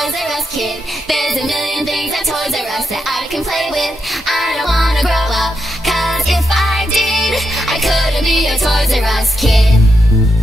Toys R Us kid. There's a million things at Toys R Us that I can play with. I don't wanna grow up, cause if I did, I couldn't be a Toys R Us kid.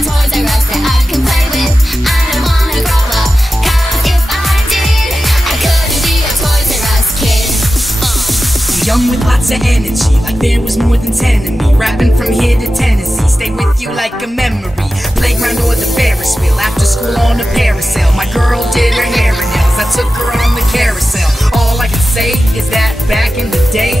Young with lots of energy, like there was more than ten of me. Rapping from here to Tennessee, stay with you like a memory. Playground or the Ferris wheel, after school on the parasail. My girl did her hair and nails, I took her on the carousel. All I can say is that back in the day,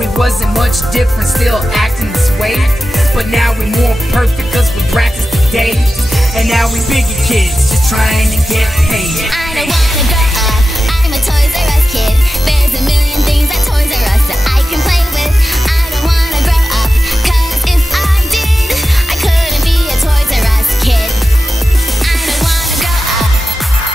we wasn't much different, still acting this way.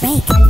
Fake.